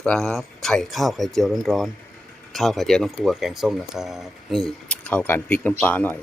ครับ ไข่ข้าวไข่เจียวร้อนๆข้าวไข่เจียวต้องคู่กับแกงส้มนะครับ นี่เข้ากันพริกน้ำปลาหน่อย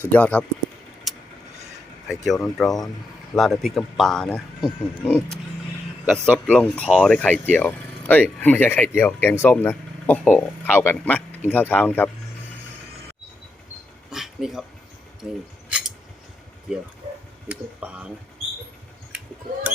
สุดยอดครับ ไข่เจียวร้อนๆราดด้วยพริกน้ำปลานะอื้อหือกระซดลงคอได้วยไข่เจียว เอ้ย ไม่ใช่ไข่เจียว แกงส้มนะโอ้โหเข้ากันมากินข้าวเช้ากันครับ นี่ครับ นี่เจียวพริกน้ำปลานะพริกเข้าไป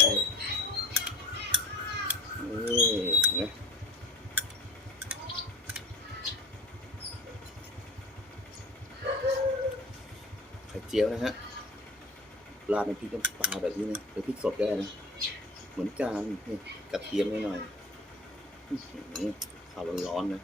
นี่เห็นะไข่เจียวนะฮะราดในพริกน้ำปลาแบบนี้นะหรือพริกสดก็ได้นะเหมือนกันนี่กระเทียมนิดหน่อยอื้อหือข้าวร้อนๆนะ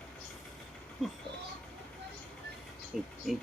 อื้อหือ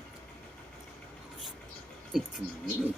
อื้อหือ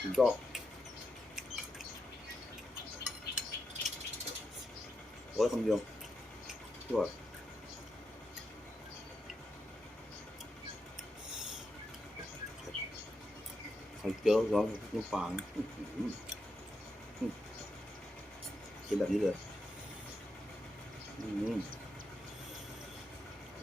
สุดยอดโอ้ยคำเดียวช่ว ไข่เจียวร้อนน้ำปลานะอื้อหือกินแบบนี้เลยอืม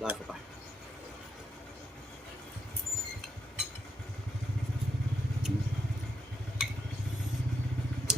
ราดเข้าไป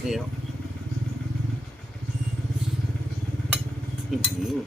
นี่ครับอื้อหือ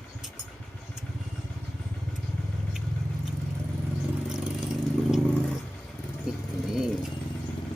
อื้อหือ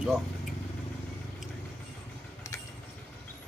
ยอด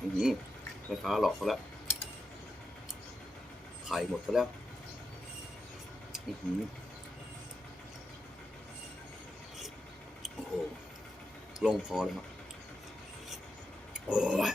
อื้อ หือแม่ค้าหลอกเขาแล้วไข่หมดเขาแล้วอื้อหือโอ้โหลงคอเลยครับโอ้ย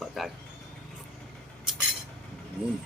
สะใจอืม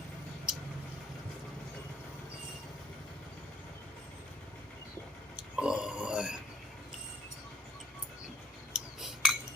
โอ้ย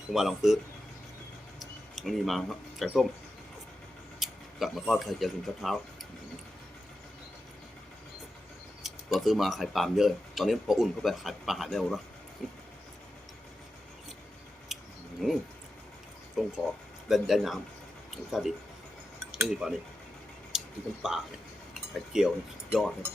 ผมว่าลองซื้อ นมีมาครับไก่ส้มกลับมาทอดไข่เจียวถึงเช้าๆเราซื้อมาไข่ปลามเยอะ ตอนนี้พออุ่นเข้าไปไข่ปลาหายได้หมดแล้วอืมต้มคอได้ได้น้ำรสชาติดีนี่ดีกว่านี่กินน้ำปลาเนี่ยไข่เจียวยสุดยอดเลย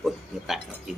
โอ้ยเนื้อแตกครับกิน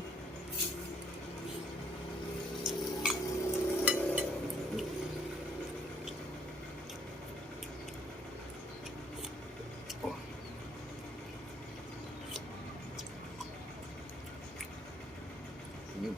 อืม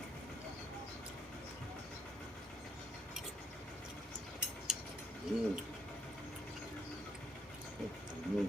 อืมอืม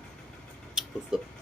สุดๆ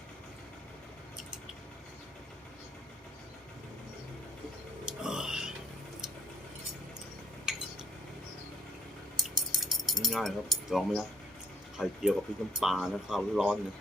ง่ายครับลองไหมครับไข่เจียวกับพริกน้ำปลานะข้าวร้อนนะ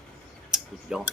สุดยอด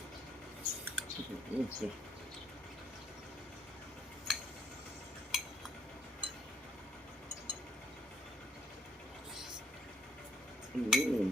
อืมอืม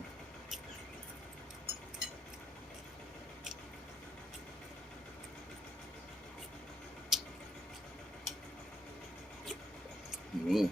อืม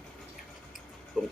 ตรง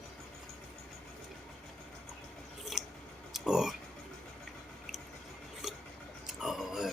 โอ้ยโอ้ย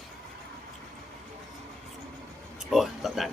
โอ้ยตัดได้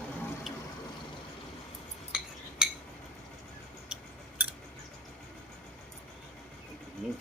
อืม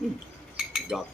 อืมยอด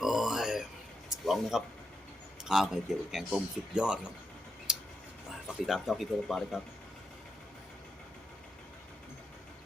โอ้ยล องนะครับ ข้าวไข่เจียวแกงต้มสุดยอดครับฝากติดตามช่องกินโทรปลาด้วยครับ